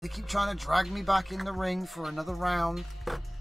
They keep trying to drag me back in the ring for another round,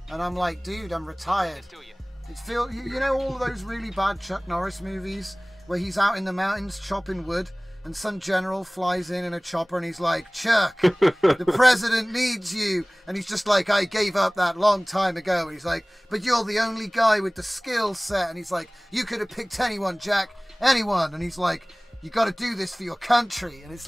and I'm like, dude, I'm retired. It. Feel you, you know all those really bad Chuck Norris movies where he's out in the mountains chopping wood, and some general flies in in a chopper and he's like, Chuck, the president needs you, and he's just like, I gave up that long time ago. And he's like, but you're the only guy with the skill set, and he's like, you could have picked anyone, Jack, anyone, and he's like, you got to do this for your country, and it's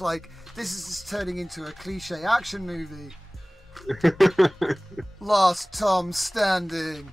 like this is just turning into a cliche action movie. Last Tom Standing,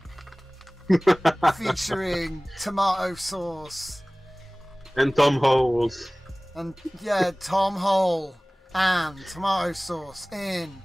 featuring tomato sauce and Tom Holes. and yeah, Tom Hole and tomato sauce in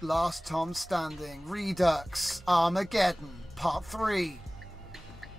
Last Tom Standing, Redux, Armageddon, Part 3,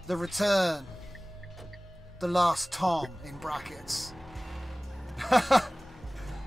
The Return, The Last Tom in brackets. and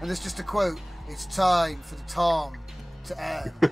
there's just a quote It's time for the Tom to end.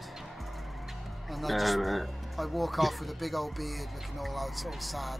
And I just I walk off with a big old beard looking all out, all sad.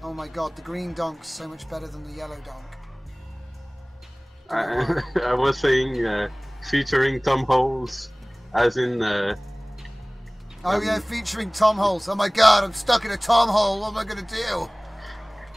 Oh my god, the green donk's so much better than the yellow donk. I, I was saying uh, featuring Tom Holes, as in uh, Oh Um, yeah, featuring Tom Holes. Oh my god, I'm stuck in a Tom hole. What am I gonna do?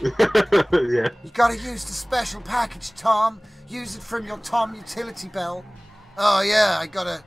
yeah. You gotta use the special package, Tom. Use it from your Tom utility belt. Oh yeah, I got a,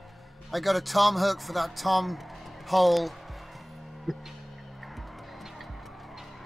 I got a Tom hook for that Tom hole.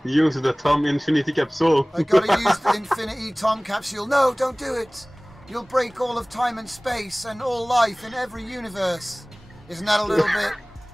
Use the Tom Infinity capsule. I gotta use the Infinity Tom capsule. No, don't do it. You'll break all of time and space and all life in every universe. Isn't that a little bit?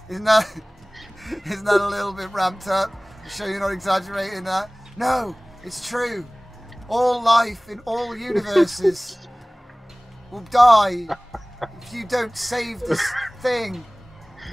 Isn't that? Isn't that a little bit ramped up? You sure you're not exaggerating that? No, it's true. All life in all universes will die if you don't save this thing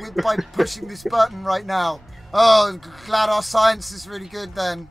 with by pushing this button right now. Oh, glad our science is really good then.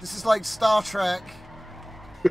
This is like Star Trek.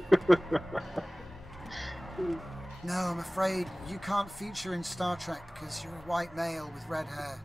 No, I'm afraid you can't feature in Star Trek because you're a white male with red hair.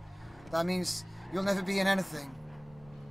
That means you'll never be in anything.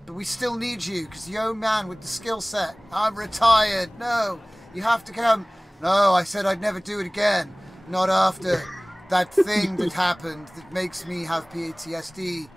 But we still need you because the old man with the skill set. I'm retired. No, you have to come. No, I said I'd never do it again. Not after that thing that happened that makes me have PTSD.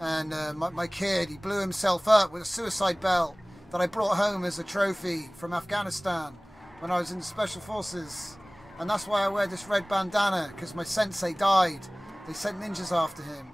And uh, my, my kid, he blew himself up with a suicide belt that I brought home as a trophy from Afghanistan when I was in the Special Forces. And that's why I wear this red bandana, because my sensei died. They sent ninjas after him.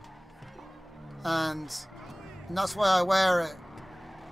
And, and that's why I wear it,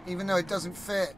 even though it doesn't fit.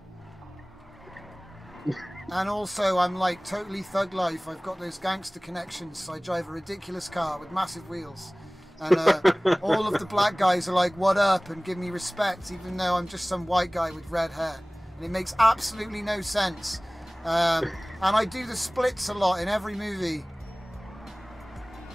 And also, I'm like totally thug life. I've got those gangster connections, so I drive a ridiculous car with massive wheels. And uh, all of the black guys are like, what up, and give me respect, even though I'm just some white guy with red hair. And it makes absolutely no sense. Um, and I do the splits a lot in every movie.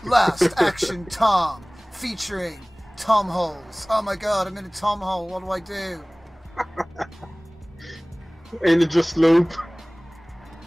Last Action Tom, featuring Tom Holes. Oh my god, I'm in a Tom hole. What do I do? And it just loop.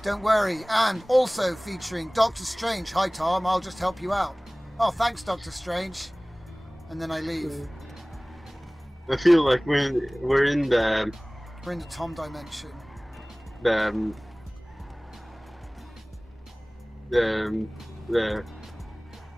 Don't worry. And also featuring Doctor Strange. Hi, Tom. I'll just help you out. Oh, thanks, Doctor Strange. And then I leave. I feel like we're we're in the We're in the Tom dimension. the um, the um, the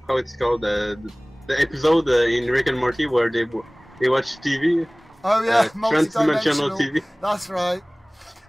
how it's called the the episode uh, in Rick and Morty where they they watch TV. Oh yeah, Uh, transdimensional. TV. That's right.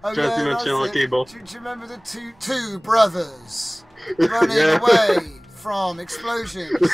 Oh, yeah, Transdimensional that's cable. Do, do you remember the two two brothers running Yeah. away from explosions?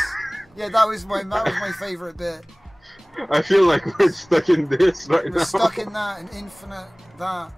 Yeah, that was my that was my favourite bit. I feel like we're stuck in this right We're now. stuck in that and infinite that.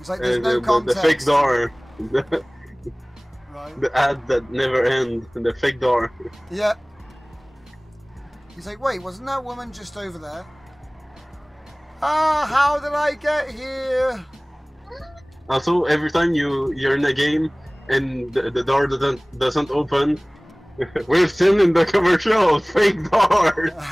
It's like there's And no the, the context. fake door, the, Right. the ad that never ends end, the fake door. Yeah. He's like, wait, wasn't that woman just over there? Ah, how did I get here? Also, every time you you're in a game and the, the door doesn't doesn't open, we're still in the commercial. Fake door.